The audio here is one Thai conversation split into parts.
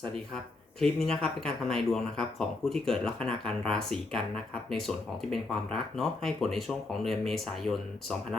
สวัสดีครับ คลิปนี้นะครับเป็นการทำนายดวงนะครับของผู้ที่เกิดลัคนาการราศีกันนะครับในส่วนของที่เป็นความรักเนาะให้ผลในช่วงของเดือนเมษายน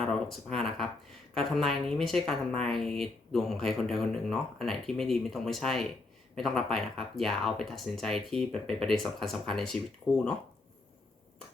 2565 นะครับการทำนายนี้ไม่ใช่การทำนายดวงของใครคนใดคนหนึ่งเนาะอันไหนที่ไม่ดีไม่ต้องไม่ใช่ ไม่ต้องรับไปนะครับ อย่าเอาไปตัดสินใจที่เป็นประเด็นสำคัญสำคัญในชีวิตคู่เนาะ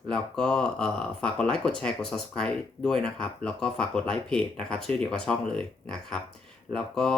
แล้วก็ฝากกดไลค์กดแชร์กด subscribe ด้วยนะครับ แล้วก็ฝากกดไลค์เพจนะครับ ชื่อเดียวกับช่องเลยนะครับ แล้วก็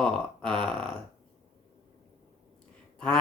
ถ้า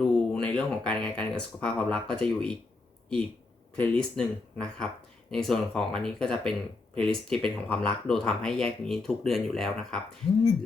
ดูในเรื่องของการงานการเงินสุขภาพความรักก็จะอยู่อีกอีกเพลย์ลิสต์หนึ่งนะครับ ในส่วนของอันนี้ก็จะเป็นเพลย์ลิสต์ที่เป็นของความรัก โดยทำให้แยกอย่างนี้ทุกเดือนอยู่แล้วนะครับ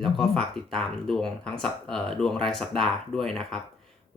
แล้วก็ฝากติดตามดวงทั้งสัปเอ่อดวงรายสัปดาห์ด้วยนะครับ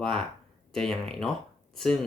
ว่าจะยังไงเนาะซึ่ง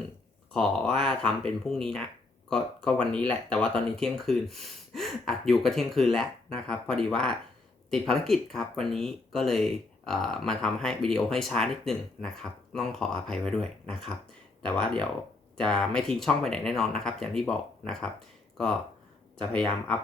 ขอว่าทำเป็นพรุ่งนี้นะก็ก็วันนี้แหละ แต่ว่าตอนนี้เที่ยงคืน อัดอยู่ก็เที่ยงคืนแล้วนะครับ พอดีว่าติดภารกิจครับวันนี้ก็เลยเอ่อ มาทำให้วิดีโอให้ช้านิดหนึ่งนะครับ ต้องขออภัยไว้ด้วยนะครับ แต่ว่าเดี๋ยวจะไม่ทิ้งช่องไปไหนแน่นอนนะครับ อย่างที่บอกนะครับ ก็จะพยายามอัพ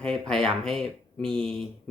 ให้พยายามให้มี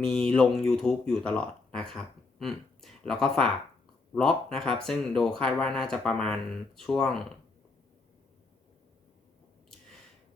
มีลง YouTube อยู่ตลอดนะครับอืมแล้วก็ฝากบล็อกนะครับ ซึ่งโดคาดว่าน่าจะประมาณช่วง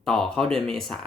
ต่อเข้าเดือนเมษา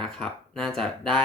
นะครับ น่าจะได้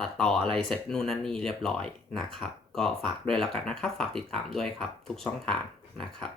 ตัดต่ออะไรเสร็จนู่นนั่นนี่เรียบร้อยนะครับ ก็ฝากด้วยแล้วกันนะครับ ฝากติดตามด้วยครับ ทุกช่องทางนะครับ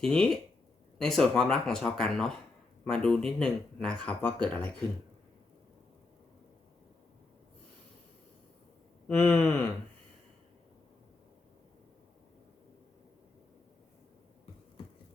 ทีนี้ในส่วนความรักของชาวกันเนาะมาดูนิดนึงนะครับว่าเกิดอะไรขึ้น อืม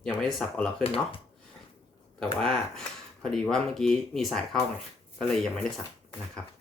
ยังไม่ได้สับเออร์ขึ้นเนาะ แต่ว่าพอดีว่าเมื่อกี้มีสายเข้าไง ก็เลยยังไม่ได้สับนะครับ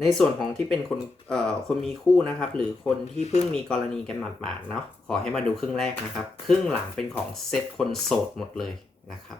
ในส่วนของที่เป็นคนเอ่อคนมีคู่นะครับ หรือคนที่เพิ่งมีกรณีกันหมาดๆเนาะขอให้มาดูครึ่งแรกนะครับ ครึ่งหลังเป็นของเซตคนโสดหมดเลยนะครับ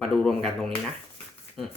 มาดูรวมกันตรงนี้นะอืม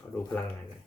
ขอดูพลังงานน่อย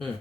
อืม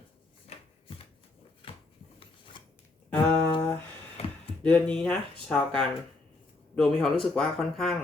เดือนนี้นะ ชาวกันโดมมีความรู้สึกว่าค่อนข้าง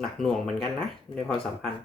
หนักหน่วงเหมือนกันนะ ในความสัมพันธ์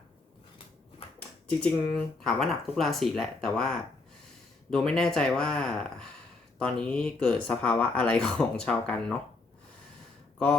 จริง ๆ ถามว่าหนักทุกราศีแหละ แต่ว่า โดไม่แน่ใจว่าตอนนี้เกิดสภาวะอะไรของชาวกันเนาะก็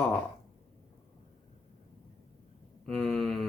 อืม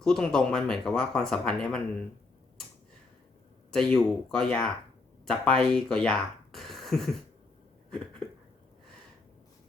พูดตรงๆมันเหมือนกับว่าความสัมพันธ์เนี้ยมัน จะอยู่ก็ยาก จะไปก็ยาก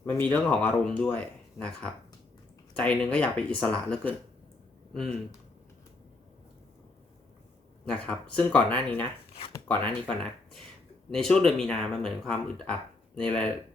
มันมีเรื่องของอารมณ์ด้วยนะครับ ใจหนึ่งก็อยากเป็นอิสระเหลือเกินอืม นะครับ ซึ่งก่อนหน้านี้นะ ก่อนหน้านี้ก่อนนะ ในช่วงเดือนมีนา มันเหมือนความอึดอัดใน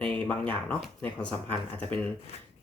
ในบางอย่างเนาะ ในความสัมพันธ์อาจจะเป็น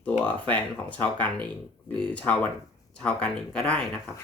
ตัวแฟนของชาวกันเองหรือชาววันชาวกันเองก็ได้นะครับ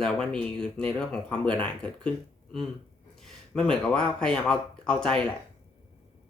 แล้วมันมีในเรื่องของความเบื่อหน่ายเกิดขึ้น อืมมันเหมือนกับว่าพยายามเอาเอาใจแหละ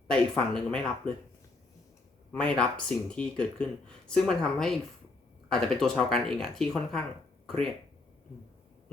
แต่อีกฝั่งหนึ่งไม่รับเลย ไม่รับสิ่งที่เกิดขึ้น ซึ่งมันทำให้อาจจะเป็นตัวชาวกันเองอะที่ค่อนข้างเครียด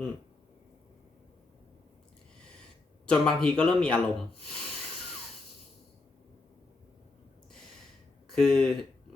อืมจนบางทีก็เริ่มมีอารมณ์ คือ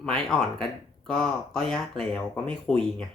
ไม้อ่อนก็ก็ก็ยากแล้วก็ไม่คุยไง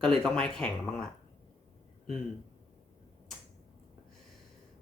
ก็เลยต้องไม้แข็งบ้างละอืม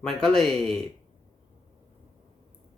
มันก็เลย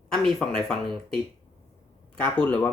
ถ้ามีฝั่งใดฝั่งหนึ่งติดกล้าพูดเลยว่า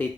ติด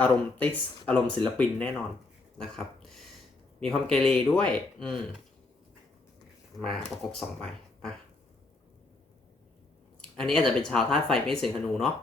อารมณ์ติดอารมณ์ศิลปินแน่นอนนะครับ มีความเกเรด้วย อืม มาประกบสองใบอะอันนี้อาจจะเป็นชาวธาตุไฟไม่เสียงธนูเนาะ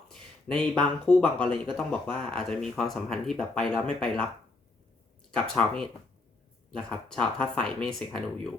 ในบางคู่บางกรณีก็ต้องบอกว่าอาจจะมีความสัมพันธ์ที่แบบไปแล้วไม่ไปรับ กับชาวเมษนะครับ ชาวธาตุไฟไม่เสียงธนูอยู่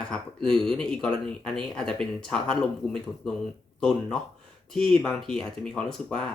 นะครับหรือในอีกกรณีอันนี้อาจจะเป็นชาวธาตุลมกุมเป็นถุนตรงตนเนาะที่บางทีอาจจะมีความรู้สึกว่า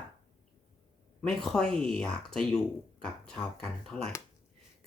ไม่ค่อยอยากจะอยู่กับชาวกันเท่าไหร่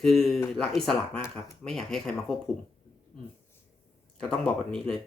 คือรักอิสระมากครับ ไม่อยากให้ใครมาควบคุมอืมก็ต้องบอกแบบนี้เลย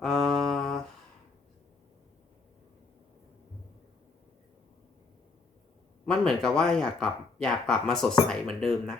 เอ่อมันเหมือนกับว่าอยากกลับอยากกลับมาสดใสเหมือนเดิมนะ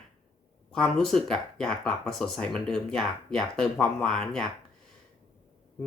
ความรู้สึกอะอยากกลับมาสดใสเหมือนเดิมอยากอยากเติมความหวานอยาก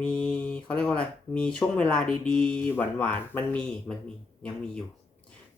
มีเขาเรียกว่าอะไร มีช่วงเวลาดีๆ หวานๆมันมีมันมียังมีอยู่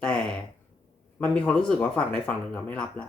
แต่มันมีความรู้สึกว่าฝั่งใดฝั่งหนึ่งอะไม่รับละ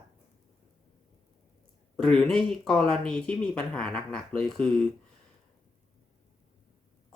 หรือในกรณีที่มีปัญหาหนักๆเลยคือ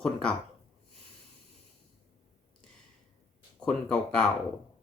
คนเก่า คนเก่า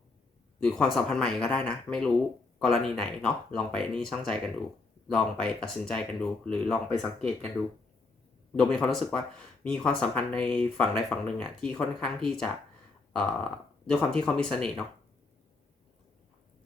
ๆหรือความสัมพันธ์ใหม่ก็ได้นะ ไม่รู้ กรณีไหนเนาะลองไปนี่ช่างใจกันดู ลองไปตัดสินใจกันดู หรือลองไปสังเกตกันดูโดยมีความรู้สึกว่ามีความสัมพันธ์ในฝั่งใดฝั่งหนึ่งอะที่ค่อนข้างที่จะด้วยความที่เขามีเสน่ห์เนาะ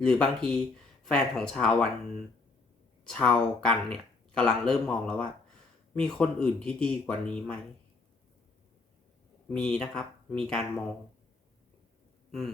หรือบางทีแฟนของชาววันชาวกันเนี่ยกำลังเริ่มมองแล้วว่า มีคนอื่นที่ดีกว่านี้ไหม มีนะครับ มีการมอง อืม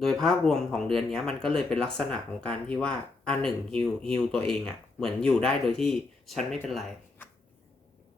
โดยภาพรวมของเดือนนี้มันก็เลยเป็นลักษณะของการที่ว่าอันหนึ่งฮิวฮิวตัวเองอะ่ะ เหมือนอยู่ได้โดยที่ฉันไม่เป็นไร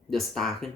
เดอะสตาร์ขึ้น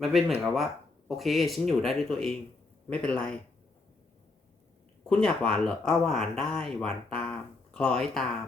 มันเป็นเหมือนกับว่า โอเค ฉันอยู่ได้ด้วยตัวเอง ไม่เป็นไร คุณอยากหวานเหรออ้าหวานได้หวานตาม คล้อยตาม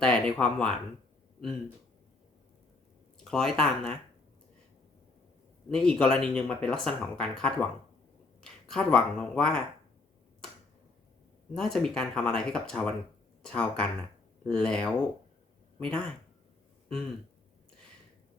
แต่ในความหวาน อืม คล้อยตามนะ ในอีกกรณีหนึ่งมันเป็นลักษณะของการคาดหวัง คาดหวังว่า น่าจะมีการทำอะไรให้กับชาววันชาวกันนะแล้วไม่ได้ อืม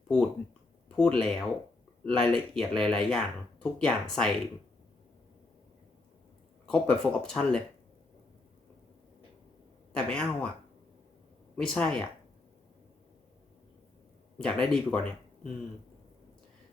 พูดพูดแล้วรายละเอียดหลายๆอย่าง ทุกอย่างใส่ ครบแบบ full option เลย แต่ไม่เอาอะ ไม่ใช่อะ อยากได้ดีไปกว่านี้อืม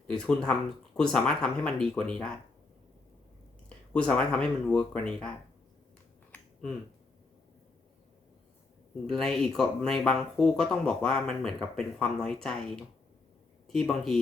หรือคุณทำคุณสามารถทำให้มันดีกว่านี้ได้ คุณสามารถทำให้มันเวิร์กกว่านี้ได้ อืม ในอีกก็ในบางคู่ก็ต้องบอกว่ามันเหมือนกับเป็นความน้อยใจ ที่บางที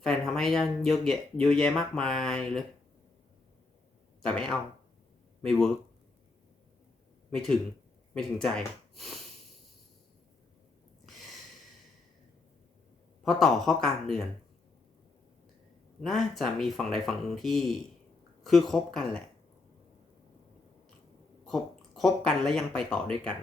แฟนทำให้เยอะแยะเยอะแยะมากมายเลย แต่ไม่เอา ไม่เวิร์กไม่ถึง ไม่ถึงใจพอต่อข้อกลางเดือน น่าจะมีฝั่งใดฝั่งหนึ่งที่ คือคบกันแหละคบคบกันแล้วยังไปต่อด้วยกัน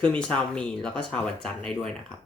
คือมีชาวมีแล้วก็ชาววันจันทร์ได้ด้วยนะครับ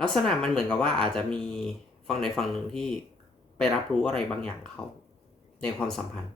ลักษณะมันเหมือนกับว่าอาจจะมีฝั่งใดฝั่งหนึ่งที่ไปรับรู้อะไรบางอย่างเขาในความสัมพันธ์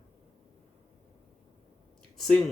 ซึ่ง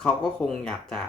เขาก็คงอยากจะ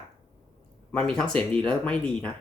มันมีทั้งเสียงดีและไม่ดีนะ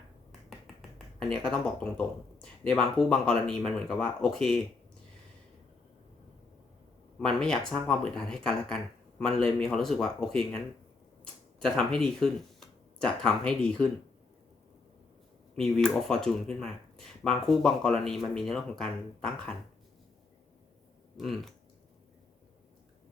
อันเนี้ยก็ต้องบอกตรงๆ ในบางคู่บางกรณีมันเหมือนกับว่า โอเค มันไม่อยากสร้างความอึดอัดให้กันและกัน มันเลยมีความรู้สึกว่าโอเคงั้น จะทำให้ดีขึ้น จะทำให้ดีขึ้น มี view of fortune ขึ้นมา บางคู่บางกรณีมันมีในเรื่องของการตั้งครรภ์อืม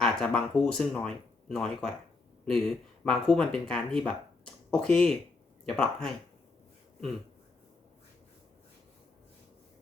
อาจจะบางคู่ซึ่งน้อยน้อยกว่า หรือบางคู่มันเป็นการที่แบบ โอเคเดี๋ยวปรับให้ อืม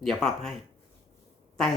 เดี๋ยวปรับให้ แต่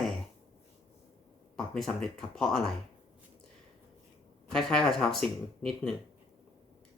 ปรับไม่สำเร็จครับเพราะอะไร คล้ายๆกับชาวสิงห์นิดหนึ่ง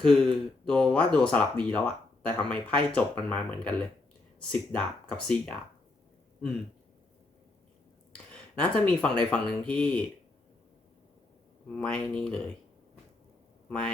คือดูว่าดูสลับดีแล้วอะแต่ทำไมไพ่จบมันมาเหมือนกันเลยสิบดาบกับสี่ดาบ อืมน่าจะมีฝั่งใดฝั่งหนึ่งที่ ไม่นี่เลย ไม่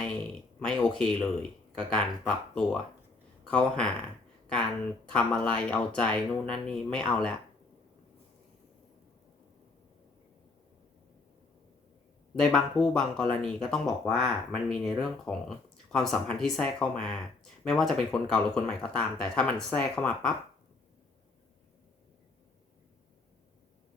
ไม่โอเคเลย กับการปรับตัว เข้าหาการทำอะไรเอาใจนู่นนั่นนี่ไม่เอาแล้ว ในบางผู้บางกรณีก็ต้องบอกว่ามันมีในเรื่องของความสัมพันธ์ที่แทรกเข้ามา ไม่ว่าจะเป็นคนเก่าหรือคนใหม่ก็ตาม แต่ถ้ามันแทรกเข้ามาปั๊บ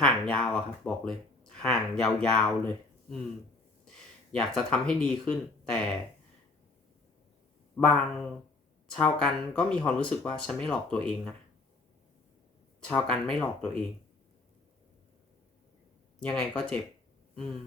ห่างยาวอะครับบอกเลย ห่างยาวๆเลย อืม อยากจะทำให้ดีขึ้น แต่บางชาวกันก็มีความรู้สึกว่าฉันไม่หลอกตัวเองนะชาวกันไม่หลอกตัวเอง ยังไงก็เจ็บ อืม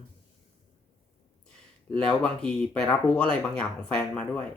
แล้วบางทีไปรับรู้อะไรบางอย่างของแฟนมาด้วย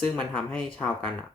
ซึ่งมันทำให้ชาวกันอะ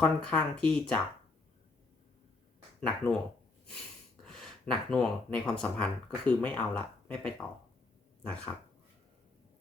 ค่อนข้างที่จะหนักหน่วง หนักหน่วงในความสัมพันธ์ก็คือไม่เอาละ ไม่ไปต่อนะครับ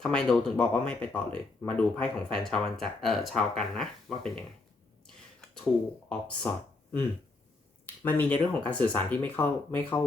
ทำไมโดถึงบอกว่าไม่ไปต่อเลย มาดูไพ่ของแฟนชาววันจักเออชาวกันนะ ว่าเป็นยังไง two of swords อืม มันมีในเรื่องของการสื่อสารที่ไม่เข้าไม่เข้า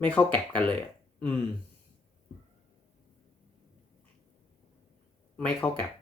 ไม่เข้าแก็บกันเลยอะอืม ไม่เข้าแก็บ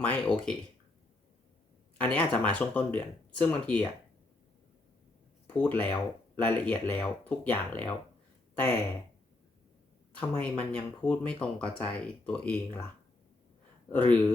ไม่โอเค อันนี้อาจจะมาช่วงต้นเดือน ซึ่งบางทีอะพูดแล้วรายละเอียดแล้วทุกอย่างแล้ว แต่ทำไมมันยังพูดไม่ตรงกับใจตัวเองล่ะ หรือ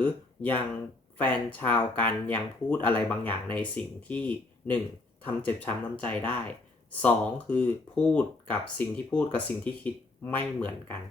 ยังแฟนชาวกันยังพูดอะไรบางอย่างในสิ่งที่หนึ่งทำเจ็บช้ำน้ำใจได้ สองคือพูดกับสิ่งที่พูดกับสิ่งที่คิดไม่เหมือนกัน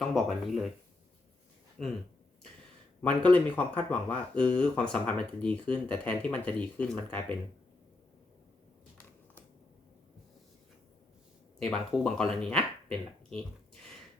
ต้องบอกแบบนี้เลย อืมมันก็เลยมีความคาดหวังว่าเออความสัมพันธ์มันจะดีขึ้น แต่แทนที่มันจะดีขึ้นมันกลายเป็น ในบางคู่บางกรณีนะเป็นแบบนี้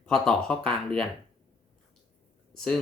พอต่อเข้ากลางเดือน ซึ่ง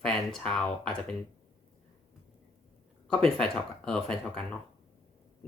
แฟนชาวอาจจะเป็น ก็เป็นแฟนชาวเออแฟนชาวกันเนาะ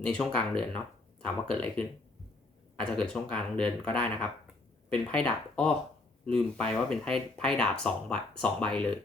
ในช่วงกลางเดือนเนาะ ถามว่าเกิดอะไรขึ้น อาจจะเกิดช่วงกลางเดือนก็ได้นะครับ เป็นไพ่ดาบอ้อลืมไปว่าเป็นไพ่ไพ่ดาบสองใบสองใบเลย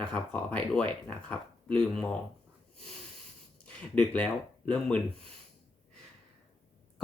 นะครับ ขออภัยด้วยนะครับ ลืมมอง ดึกแล้วเริ่มมึน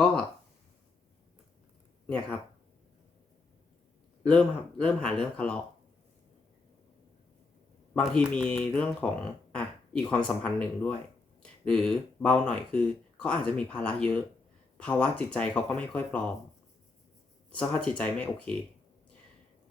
ก็ เนี่ยครับ เริ่มครับเริ่มหาเรื่องทะเลาะบางทีมีเรื่องของอะอีกความสัมพันธ์หนึ่งด้วย หรือเบาหน่อยคือ เขาอาจจะมีภาระเยอะ ภาวะจิตใจเขาก็ไม่ค่อยพร้อมสภาพจิตใจไม่โอเค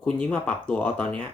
คุณยิ่งมาปรับตัวเอาตอนเนี้ย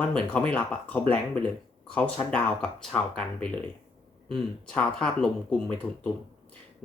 มันเหมือนเขาไม่รับอะเขาแบงค์ไปเลย เขาชัดดาวกับชาวกันไปเลย อืม ชาวธาตุลมกลุ่มไปถุนตุน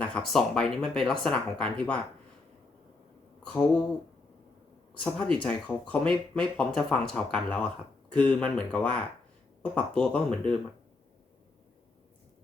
นะครับสองใบนี้มันเป็นลักษณะของการที่ว่าเขาสภาพจิตใจเขาเขาไม่ไม่พร้อมจะฟังชาวกันแล้วอะครับ คือมันเหมือนกับว่า ก็ปรับตัวก็เหมือนเดิมอะ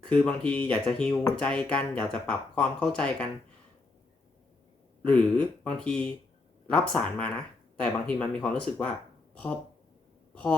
คือบางทีอยากจะฮิวใจกัน อยากจะปรับความเข้าใจกัน หรือบางทีรับสารมานะ แต่บางทีมันมีความรู้สึกว่าพอพอ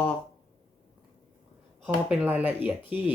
พอเป็นรายละเอียดที่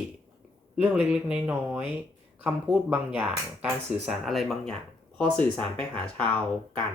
เรื่องเล็กๆน้อยๆคำพูดบางอย่าง การสื่อสารอะไรบางอย่าง พอสื่อสารไปหาชาวกัน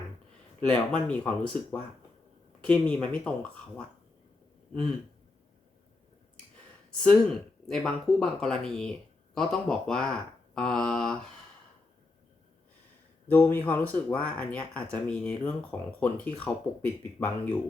แล้วมันมีความรู้สึกว่า เคมีมันไม่ตรงกับเขาอะอืม ซึ่งในบางคู่บางกรณี ก็ต้องบอกว่าดูมีความรู้สึกว่าอันเนี้ยอาจจะมีในเรื่องของคนที่เขาปกปิดปิดบังอยู่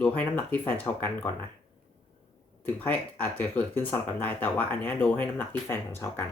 ดูให้น้ำหนักที่แฟนชาวกันก่อนนะ ถึงไพ่อาจจะเกิดขึ้นสลับกันได้ แต่ว่าอันเนี้ยดูให้น้ำหนักที่แฟนของชาวกัน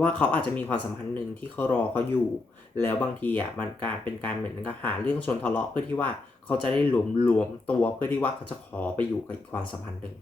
ว่าเขาอาจจะมีความสัมพันธ์หนึ่งที่เขารอเขาอยู่ แล้วบางทีอะมันการเป็นการเหมือนกับหาเรื่องชนทะเลาะเพื่อที่ว่าเขาจะได้หลวมรวมตัวเพื่อที่ว่าเขาจะขอไปอยู่กับอีกความสัมพันธ์หนึ่ง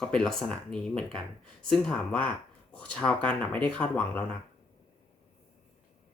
ก็เป็นลักษณะนี้เหมือนกัน ซึ่งถามว่าชาวกันอะไม่ได้คาดหวังแล้วนะ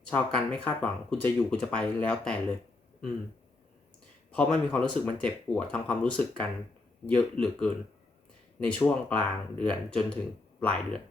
ชาวกันไม่คาดหวัง คุณจะอยู่คุณจะไปแล้วแต่เลย อืม เพราะมันมีความรู้สึกมันเจ็บปวดทางความรู้สึกกันเยอะเหลือเกิน ในช่วงกลางเดือนจนถึงปลายเดือน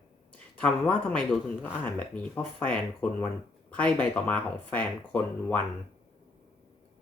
ถามว่าทำไมโดถึงต้องอ่านแบบนี้ เพราะแฟนคนวันไพ่ใบต่อมาของแฟนคนวัน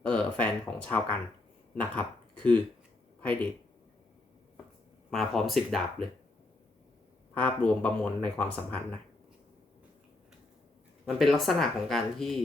เออแฟนของชาวกันนะครับ คือไพ่เด็ก มาพร้อมสิบดาบเลย ภาพรวมประมวลในความสัมพันธ์นะ มันเป็นลักษณะของการที่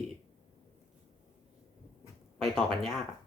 ไปต่อกันยากอะ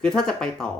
คือถ้าจะไปต่อ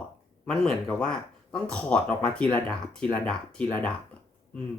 มันเหมือนกับว่า ต้องถอดออกมาทีละดาบ ทีละดาบ ทีละดาบอืม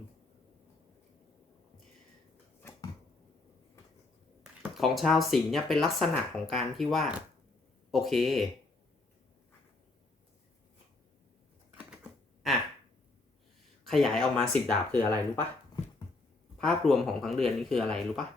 ของชาวสิงห์เนี่ยเป็นลักษณะของการที่ว่า โอเค ขยายออกมาสิบดาบคืออะไรรู้ปะภาพรวมของทั้งเดือนนี้คืออะไรรู้ปะ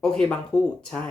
โอเคบางคู่ใช่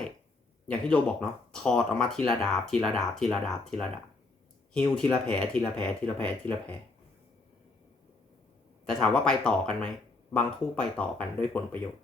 อย่างที่โจบอกเนาะถอดออกมาทีละดาบ ทีละดาบ ทีละดาบ ทีละดาบฮิวทีละแผลทีละแผลทีละแผลทีละแผลแต่ถามว่าไปต่อกันไหมบางคู่ไปต่อกันด้วยผลประโยชน์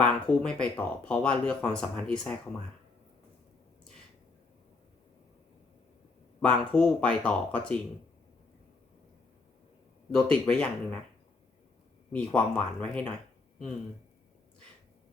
บางคู่ไม่ไปต่อ เพราะว่าเลือกความสัมพันธ์ที่แทรกเข้ามา บางคู่ไปต่อก็จริง โดติดไว้อย่างหนึ่งนะ มีความหวานไว้ให้หน่อย อืม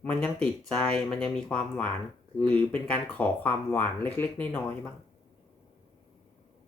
มันยังติดใจ มันยังมีความหวาน หรือเป็นการขอความหวานเล็กๆน้อยๆบ้าง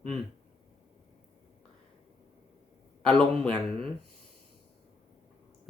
อืม อารมณ์เหมือน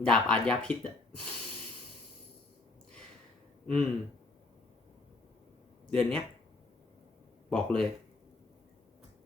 ดาบอาญาพิษอะ อืม เดือนเนี้ย บอกเลย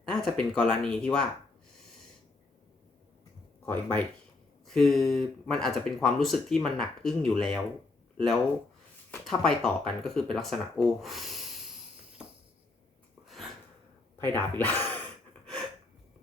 น่าจะเป็นกรณีที่ว่า ขออีกใบ คือมันอาจจะเป็นความรู้สึกที่มันหนักอึ้งอยู่แล้ว แล้วถ้าไปต่อกันก็คือเป็นลักษณะโอ้ไพ่ดาบอีกแล้ว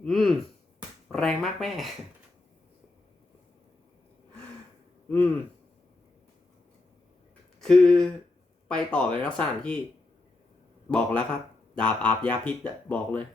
อืม แรงมากแม่ อืม คือไปต่อในลักษณะที่ บอกแล้วครับ ดาบอาบยาพิษบอกเลย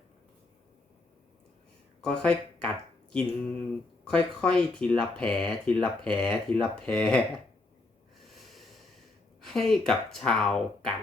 ก็ค่อยกัดกิน ค่อยๆทีละแผลทีละแผลทีละแผลให้กับชาวกัน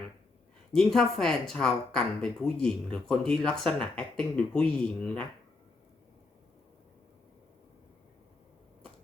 ยิ่งถ้าแฟนชาวกันเป็นผู้หญิง หรือคนที่ลักษณะ acting เป็นผู้หญิงนะ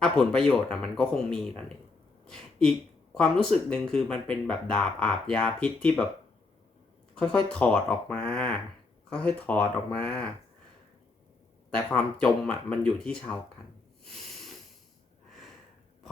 อะผลประโยชน์อะมันก็คงมีแล้วนี่อีกความรู้สึกหนึ่งคือมันเป็นแบบดาบอาบยาพิษที่แบบ ค่อยๆถอดออกมา ค่อยๆถอดออกมา แต่ความจมอะมันอยู่ที่ชาวกัน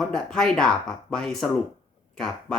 ราะไพ่ดาบอะใบสรุปกับใบ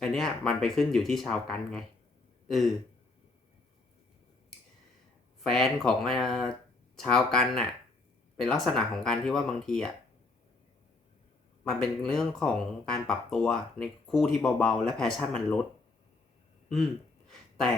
อันเนี้ยมันไปขึ้นอยู่ที่ชาวกันไงเออแฟนของอชาวกันน่ะ เป็นลักษณะของการที่ว่าบางทีอะมันเป็นเรื่องของการปรับตัวในคู่ที่เบาๆ และแพชชั่นมันลด อืม แต่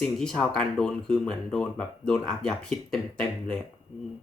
สิ่งที่ชาวกันโดนคือเหมือนโดนแบบโดนอาบยาพิษเต็มๆเลย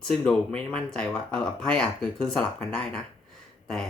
ซึ่งโดไม่มั่นใจว่าเออไพ่อาจเกิดขึ้นสลับกันได้นะ แต่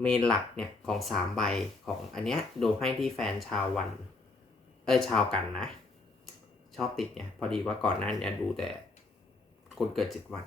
เมนหลักเนี่ยของสามใบของอันเนี้ยโดให้ที่แฟนชาววัน เออชาวกันนะ ชอบติดเนี่ยพอดีว่าก่อนหน้านี้ดูแต่คนเกิดเจ็ดวัน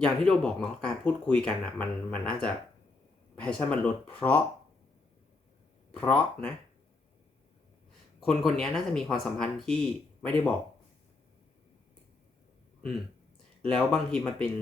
อย่างที่โดบอกเนาะการพูดคุยกันอะ่ะมันมันน่าจะแพชชั่นมันลดเพราะ เพราะนะ คนคนนี้น่าจะมีความสัมพันธ์ที่ไม่ได้บอก อืม แล้วบางทีมันเป็น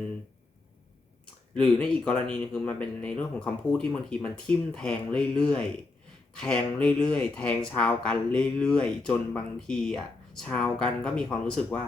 หรือในอีกกรณีนึงคือมันเป็นในเรื่องของคำพูดที่บางทีมันทิ่มแทงเรื่อยๆ แทงเรื่อยๆ แทงชาวกันเรื่อยๆ จนบางทีอะชาวกันก็มีความรู้สึกว่า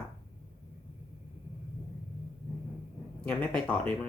งั้นไม่ไปต่อได้ไหม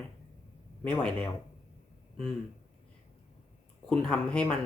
ไม่ไหวแล้ว อืม คุณทำให้มัน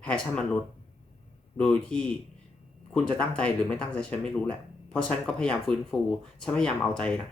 แพชชั่นมันลดโดยที่คุณจะตั้งใจหรือไม่ตั้งใจฉันไม่รู้แหละ เพราะฉันก็พยายามฟื้นฟู ฉันพยายามเอาใจนะ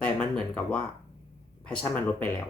แต่มันเหมือนกับว่า พชชั่นมันลดไปแล้ว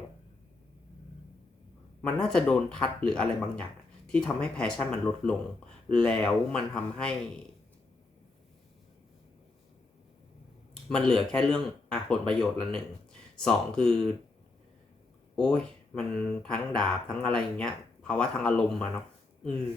มันน่าจะโดนทัดหรืออะไรบางอย่าง ที่ทำให้แพชชั่นมันลดลง แล้วมันทำให้ มันเหลือแค่เรื่องอะผลประโยชน์ละหนึ่งสองคือ โอ้ย มันทั้งดาบทั้งอะไรอย่างเงี้ยภาวะทางอารมณ์อะเนาะอืม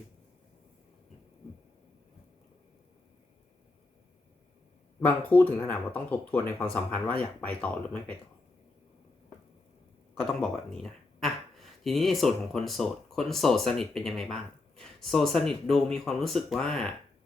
บางคู่ถึงขนาดว่าต้องทบทวนในความสัมพันธ์ว่าอยากไปต่อหรือไม่ไปต่อ ก็ต้องบอกแบบนี้นะอะทีนี้ในส่วนของคนโสด คนโสดสนิทเป็นยังไงบ้าง โสดสนิทดูมีความรู้สึกว่า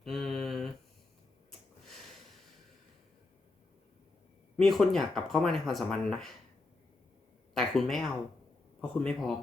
อืม มีคนอยากกลับเข้ามาในความสัมพันธ์นะ แต่คุณไม่เอา เพราะคุณไม่พร้อม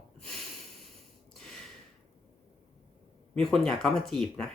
มีคนอยากเข้ามาจีบนะ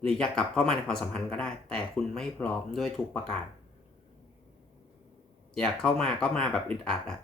หรืออยากกลับเข้ามาในความสัมพันธ์ก็ได้ แต่คุณไม่พร้อมด้วยทุกประการ อยากเข้ามาก็มาแบบอึดอัดอะ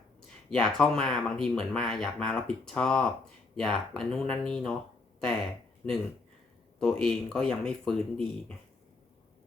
อยากเข้ามาบางทีเหมือนมา อยากมารับผิดชอบ อยากอันนู่นนั่นนี่เนาะแต่หนึ่งตัวเองก็ยังไม่ฟื้นดี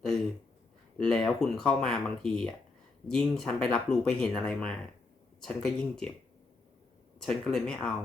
เออแล้วคุณเข้ามาบางทีอะยิ่งฉันไปรับรู้ไปเห็นอะไรมา ฉันก็ยิ่งเจ็บ ฉันก็เลยไม่เอา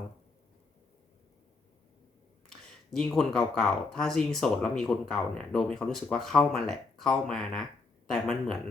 ยิ่งคนเก่าๆ ถ้ายิ่งโสดแล้วมีคนเก่าเนี่ย โดมีความรู้สึกว่าเข้ามาแหละเข้ามานะ แต่มันเหมือน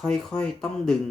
ค่อยๆต้องดึง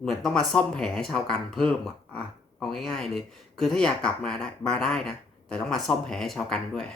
เหมือนต้องมาซ่อมแผลให้ชาวกันเพิ่มอะอะเอาง่ายๆเลย คือถ้าอยากกลับมาได้มาได้นะ แต่ต้องมาซ่อมแผลให้ชาวกันด้วย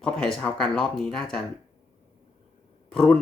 เพราะแผลชาวกันรอบนี้น่าจะ พรุน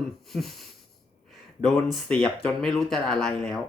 โดนเสียบจนไม่รู้จะอะไรแล้ว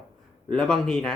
แล้วบางทีนะ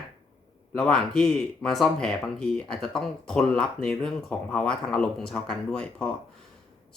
ระหว่างที่มาซ่อมแผลบางที อาจจะต้องทนรับในเรื่องของภาวะทางอารมณ์ของชาวกันด้วย เพราะ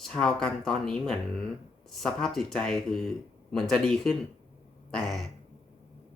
ชาวกันตอนนี้เหมือนสภาพจิตใจคือเหมือนจะดีขึ้น แต่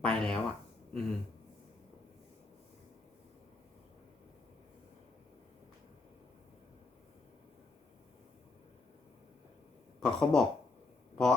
ไปแล้วอะ อืมเพราะเขาบอก เพราะ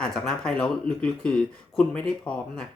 อ่านจากหน้าไพ่แล้วลึกๆคือ คุณไม่ได้พร้อมนะ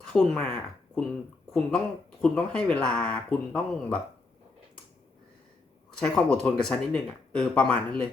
ถ้าคุณมาคุณคุณต้องคุณต้องให้เวลาคุณต้องแบบ ใช้ความอดทนกับฉันนิดนึงอะเออประมาณนั้นเลย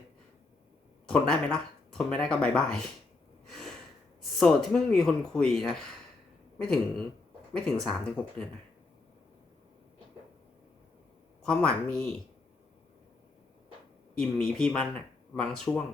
ทนได้ไหมล่ะ ทนไม่ได้ก็บายบายโสดที่มึงมีคนคุยนะ ไม่ถึงไม่ถึงสามถึงหกเดือนนะความหวานมี อิ่มมีพี่มันอะบางช่วง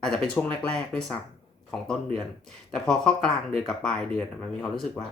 อาจจะเป็นช่วงแรก ๆ ด้วยซ้ำของต้นเดือน แต่พอเข้ากลางเดือนกับปลายเดือนมันมีความรู้สึกว่า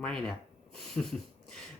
ไม่แล้ว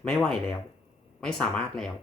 ไม่ไหวแล้ว ไม่สามารถแล้ว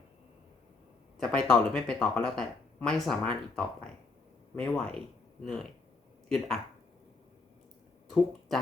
จะไปต่อหรือไม่ไปต่อก็แล้วแต่ ไม่สามารถอีกต่อไป ไม่ไหวเหนื่อยอึดอัด ทุกข์ใจ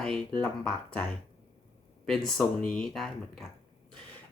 ลำบากใจ เป็นทรงนี้ได้เหมือนกัน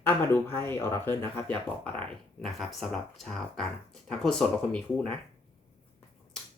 อะมาดูไพ่ออราเคิลนะครับ อย่าบอกอะไรนะครับสำหรับชาวกัน ทั้งคนโสดและคนมีคู่นะ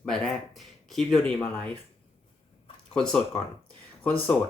ใบแรก keep your name alive คนโสดก่อน คนโสด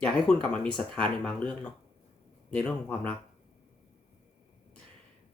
อยากให้คุณกลับมามีศรัทธาในบางเรื่องเนาะในเรื่องของความรัก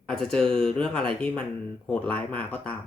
อาจจะเจอเรื่องอะไรที่มันโหดร้ายมาก็ตาม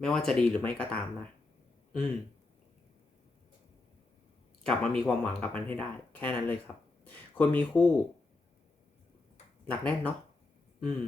ไม่ว่าจะดีหรือไม่ก็ตามนะ อืม กลับมามีความหวังกับมันให้ได้ แค่นั้นเลยครับ คนมีคู่ หนักแน่นเนาะอืม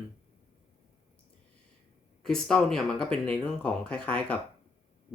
คริสตัลเนี่ยมันก็เป็นในเรื่องของคล้ายๆ กับ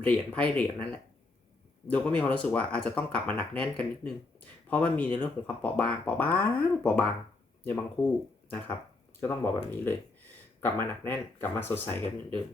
เหรียญไพ่เหรียญนั่นแหละโดยก็มีความรู้สึกว่าอาจจะต้องกลับมาหนักแน่นกันนิดนึง เพราะมันมีในเรื่องของความเปราะบางเปราะบางเปราะบางในบางคู่นะครับ ก็ต้องบอกแบบนี้เลย กลับมาหนักแน่นกลับมาสดใสกันเหมือนเดิม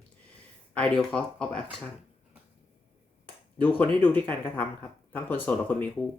ideal cost of action ดูคนให้ดูที่การกระทำครับ ทั้งคนโสดและคนมีคู่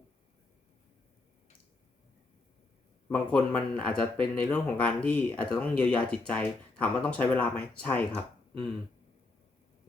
บางคนมันอาจจะเป็นในเรื่องของการที่อาจจะต้องเยียวยาจิตใจ ถามว่าต้องใช้เวลาไหมใช่ครับ อืม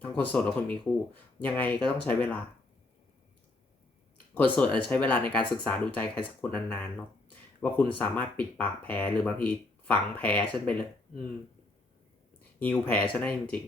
ทั้งคนโสดและคนมีคู่ ยังไงก็ต้องใช้เวลา คนโสดอาจจะใช้เวลาในการศึกษาดูใจใครสักคนนานๆเนาะว่าคุณสามารถปิดปากแผลหรือบางทีฝังแผลฉันไปเลย อืมฮิวแผลฉันได้จริง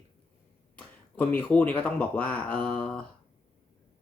ๆ คนมีคู่นี่ก็ต้องบอกว่า เออ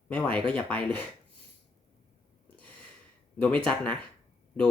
ไม่ไหวก็อย่าไปเลย โดไม่จัดนะ โด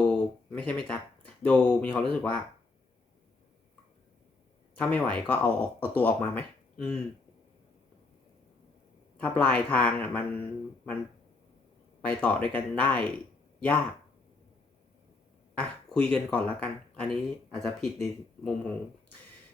ไม่ใช่ไม่จัด โดมีความรู้สึกว่า ถ้าไม่ไหวก็เอาออกเอาตัวออกมาไหมอืม ถ้าปลายทางอะ มันมันไปต่อด้วยกันได้ยาก อะ คุยกันก่อนแล้วกัน อันนี้อาจจะผิดในมุมของ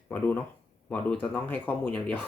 หมอดูเนาะหมอดูจะต้องให้ข้อมูลอย่างเดียว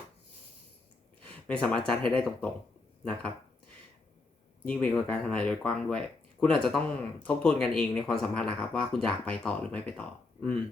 ไม่สามารถจัดให้ได้ตรงๆนะครับ ยิ่งเป็นการทำนายโดยกว้างด้วย คุณอาจจะต้องทบทวนกันเองในความสัมพันธ์นะครับ ว่าคุณอยากไปต่อหรือไม่ไปต่อ อืม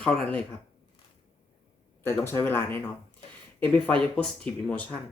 เท่านั้นเลยครับ แต่ต้องใช้เวลาแน่นอน amplify your positive emotion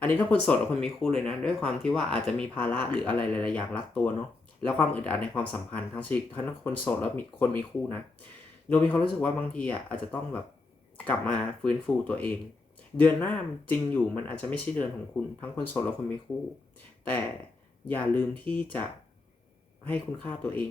อันนี้ถ้าคนโสดกับคนมีคู่เลยนะ ด้วยความที่ว่าอาจจะมีภาระหรืออะไรหลายๆอย่างรัดตัวเนาะแล้วความอึดอัดในความสัมพันธ์ทั้งชีวิตทั้งคนโสดแล้วมีคนมีคู่นะโดยมีความรู้สึกว่าบางทีอะอาจจะต้องแบบกลับมาฟื้นฟูตัวเอง เดือนหน้ามันจริงอยู่มันอาจจะไม่ใช่เดือนของคุณ ทั้งคนโสดและคนมีคู่ แต่ อย่าลืมที่จะให้คุณค่าตัวเอง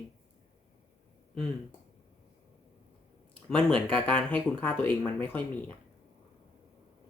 อืม มันเหมือนกับการให้คุณค่าตัวเองมันไม่ค่อยมีอะ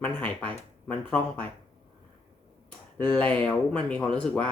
มันหายไป มันพร่องไป แล้วมันมีความรู้สึกว่า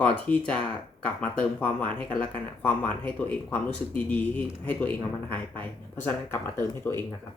ก่อนที่จะกลับมาเติมความหวานให้กันและกันอะความหวานให้ตัวเอง ความรู้สึกดีๆ ที่ให้ตัวเองอะมันหายไป เพราะฉะนั้นกลับมาเติมให้ตัวเองนะครับ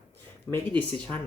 make a decision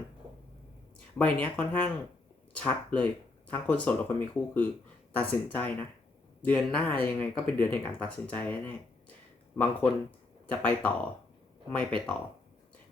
ใบเนี้ยค่อนข้างชัดเลย ทั้งคนโสดและคนมีคู่คือ ตัดสินใจนะ เดือนหน้ายังไงก็เป็นเดือนแห่งการตัดสินใจแน่ๆบางคนจะไปต่อไม่ไปต่อ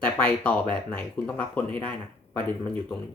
แต่ไปต่อแบบไหนคุณต้องรับผลให้ได้นะประเด็นมันอยู่ตรงนี้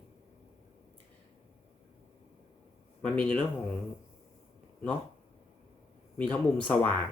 มันมีในเรื่องของเนาะมีทั้งมุมสว่าง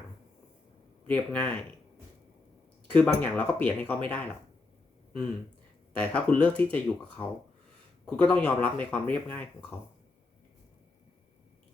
เรียบง่าย คือบางอย่างเราก็เปลี่ยนให้เขาไม่ได้หรอกอืม แต่ถ้าคุณเลือกที่จะอยู่กับเขา คุณก็ต้องยอมรับในความเรียบง่ายของเขา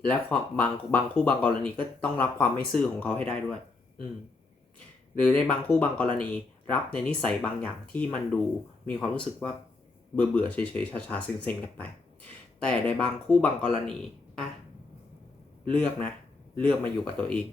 และาบางบางคู่บางกรณีก็ต้องรับความไม่ซื่อของเขาให้ได้ด้วย อืม หรือในบางคู่บางกรณี รับในนิสัยบางอย่างที่มันดูมีความรู้สึกว่าเบื่อเบื่อๆเฉยๆชาๆเซ็งๆกันไป แต่ในบางคู่บางกรณีอะเลือกนะ เลือกมาอยู่กับตัวเอง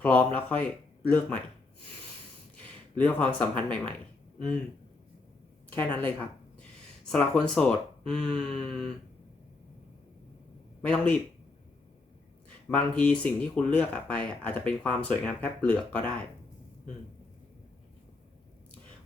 พร้อมแล้วค่อยเลือกใหม่ เลือกความสัมพันธ์ใหม่ ๆ อืม แค่นั้นเลยครับสำหรับคนโสด อืม ไม่ต้องรีบ บางทีสิ่งที่คุณเลือกอะไปอะอาจจะเป็นความสวยงามแค่เปลือกก็ได้อืม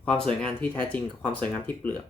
ความสวยงามที่แท้จริงกับความสวยงามที่เปลือก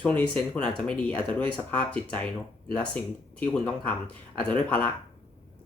ช่วงนี้เซนส์คุณอาจจะไม่ดี อาจจะด้วยสภาพจิตใจเนอะและสิ่งที่คุณต้องทำอาจจะด้วยภาระ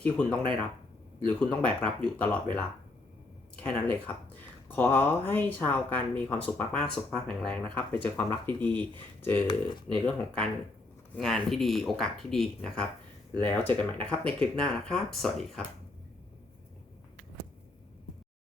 ที่คุณต้องได้รับ หรือคุณต้องแบกรับอยู่ตลอดเวลา แค่นั้นเลยครับ ขอให้ชาวกันมีความสุขมากๆ สุขภาพแข็งแรงนะครับ ไปเจอความรักที่ดี เจอในเรื่องของการ งานที่ดีโอกาสที่ดีนะครับ แล้วเจอกันใหม่นะครับในคลิปหน้านะครับ สวัสดีครับ